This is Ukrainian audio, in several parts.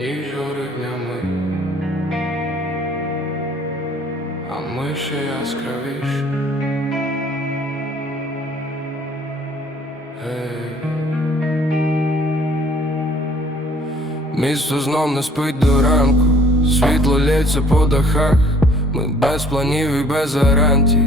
ніж горить днями, а ми ще яскравіші. Гей. Місто знов не спить до ранку, світло лється по дахах, ми без планів і без гарантій,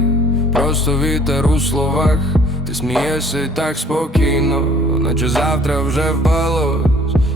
просто вітер у словах, ти смієшся і так спокійно, наче завтра вже впалось.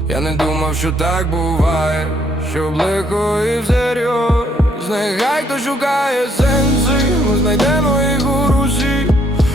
Я не думав, що так буває, що легко і всерйоз Нехай хто шукає сенси, ми знайдемо їх у русі.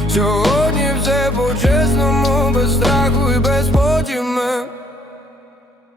Сьогодні все по-чесному, без страху і без потіми.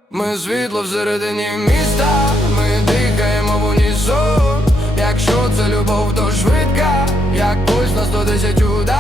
Ми світло всередині міста, ми дихаємо в унісон Якщо це любов, то швидка, як пульс на 110 ударів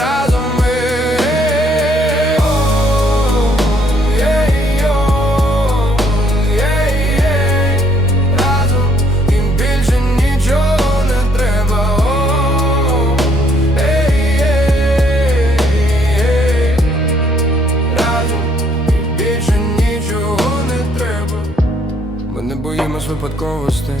боїмось випадковостей,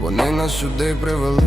вони нас сюди привели.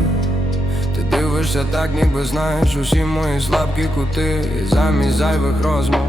Ти дивишся так, ніби знаєш усі мої слабкі кути. І замість зайвих розмов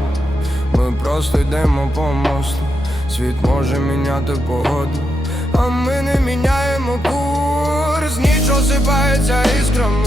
Ми просто йдемо по мосту. Світ може міняти погоду А ми не міняємо курс. Ніч осипається іскрами.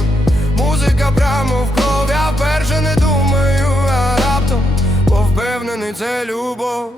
Музика прямо в кров. Я вперше не думаю, а раптом Бо впевнений це любов.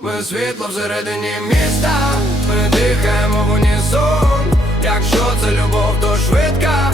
Ми світло всередині міста Ми дихаємо в унісон. Якщо це любов, то швидка,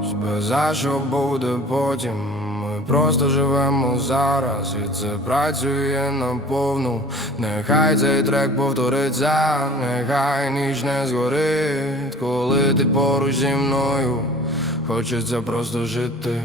без без за що буде потім? Ми просто живемо зараз і це працює наповну. Нехай цей трек повториться, нехай ніч не згорить Коли ти поруч зі мною, хочеться просто жити.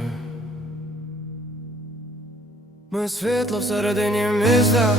Ми світло всередині міста,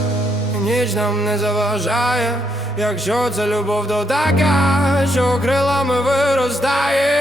і ніч нам не заважає, якщо це любов, то така, що крилами виростає.